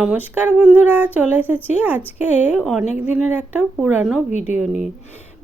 নমস্কার বন্ধুরা, চলে এসেছি আজকে অনেক দিনের একটা পুরানো ভিডিও নিয়ে।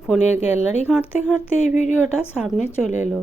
ফোনের গ্যালারি ঘাঁটতে ঘাঁটতে এই ভিডিওটা সামনে চলে এলো।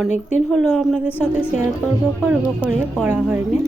অনেক দিন হলো আপনাদের সাথে শেয়ার করব করব, করে করা হয়নি।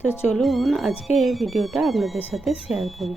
তো চলুন আজকে এই ভিডিওটা আপনাদের সাথে শেয়ার করি।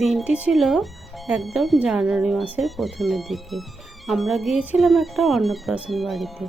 দিনটি ছিল একদম জানুয়ারি মাসের প্রথমের দিকে। আমরা গিয়েছিলাম একটা অন্নপ্রাশন বাড়িতে।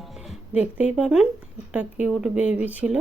দেখতেই পাবেন, একটা কিউট বেবি ছিল।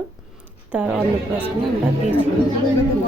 তার অন্নপ্রাশনে আমরা গিয়েছিলাম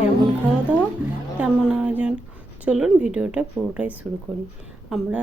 যেমন খাওয়া দাওয়া, তেমন আয়োজন। চলুন ভিডিওটা পুরোটাই শুরু করি। আমরা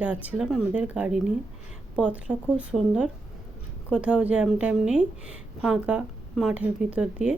যাচ্ছিলাম আমাদের গাড়ি নিয়ে। পথটা খুব সুন্দর। কোথাও জ্যাম ট্যাম নেই। ফাঁকা মাঠের ভিতর দিয়ে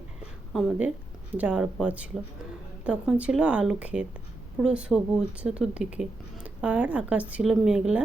আমাদের যাওয়ার পথ ছিল। তখন ছিল আলু ক্ষেত, পুরো সবুজ চতুর্দিকে। আর আকাশ ছিল মেঘলা,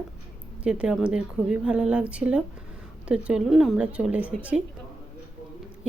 যেতে আমাদের খুবই ভালো লাগছিল। তো চলুন আমরা চলে এসেছি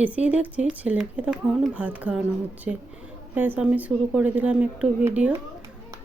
এসেই দেখছি ছেলেকে তখন ভাত খাওয়ানো হচ্ছে। ব্যাস, আমি শুরু করে দিলাম একটু ভিডিও।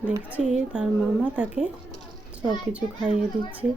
দেখছি তার মামা তাকে সব কিছু খাইয়ে দিচ্ছে।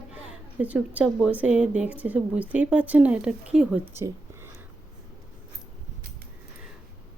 সে চুপচাপ বসে দেখছে, সে বুঝতেই পারছে না এটা কি হচ্ছে।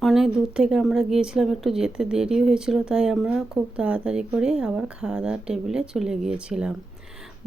অনেক দূর থেকে আমরা গিয়েছিলাম, একটু যেতে দেরি হয়েছিল, তাই আমরা খুব তাড়াতাড়ি করে আবার খাওয়া দাওয়ার টেবিলে চলে গিয়েছিলাম।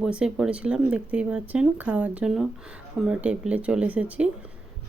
বসে পড়েছিলাম, দেখতেই পাচ্ছেন, খাওয়ার জন্য আমরা টেবিলে চলে এসেছি।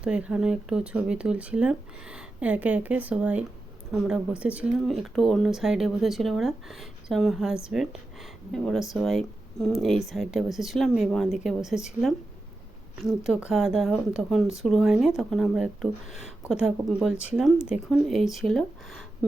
তো এখানে একটু ছবি তুলছিলাম। একে একে সবাই আমরা বসেছিলাম, একটু অন্য সাইডে বসেছিল ওরা আমার হাজব্যান্ড ওরা সবাই এই সাইডে বসেছিলাম এই বাঁ দিকে বসেছিলাম। তো খাওয়া দাওয়া তখন শুরু হয়নি, তখন আমরা একটু কথা বলছিলাম, দেখুন এই ছিল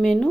মেনু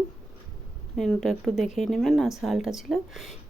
মেনুটা একটু দেখেই নেবেন, আর সালটা ছিল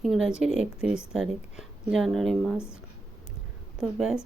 ইংরাজির একত্রিশ তারিখ, জানুয়ারি মাস। তো ব্যাস,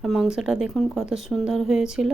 আর মাংসটা দেখুন কত সুন্দর হয়েছিল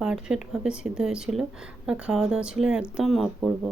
পারফেক্টভাবে সিদ্ধ হয়েছিল, আর খাওয়া দাওয়া ছিল একদম অপূর্ব।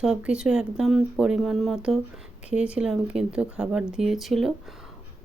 সব কিছু একদম পরিমাণ মতো খেয়েছিলাম, কিন্তু খাবার দিয়েছিল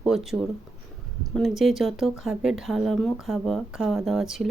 প্রচুর। মানে যে যত খাবে ঢালামো খাওয়া খাওয়া দাওয়া ছিল,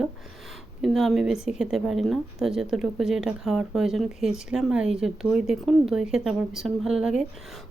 কিন্তু আমি বেশি খেতে পারি না। তো যতটুকু যেটা খাওয়ার প্রয়োজন খেয়েছিলাম, আর এই যে দই দেখুন, দই খেতে আমার ভীষণ ভালো লাগে।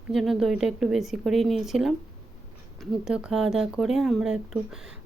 ওই জন্য দইটা একটু বেশি করেই নিয়েছিলাম। তো খাওয়া দাওয়া করে আমরা একটু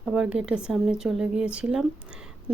আবার গেটের সামনে চলে গিয়েছিলাম।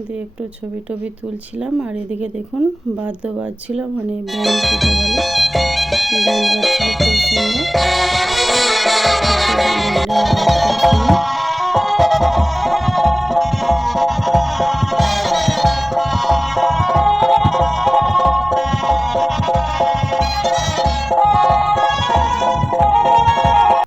দিয়ে একটু ছবি টবি তুলছিলাম আর এদিকে দেখুন বাদ্য বাজছিল মানে ব্যান্ড বলে, ব্যান্ড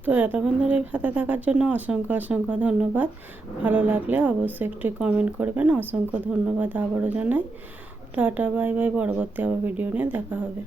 তো এতক্ষণ ধরে সাথে থাকার জন্য অসংখ্য অসংখ্য ধন্যবাদ। ভালো লাগলে অবশ্যই একটু কমেন্ট করবেন। অসংখ্য ধন্যবাদ আবারও জানাই। Tata, bye bye. পরবর্তী আবার ভিডিও নিয়ে দেখা হবে।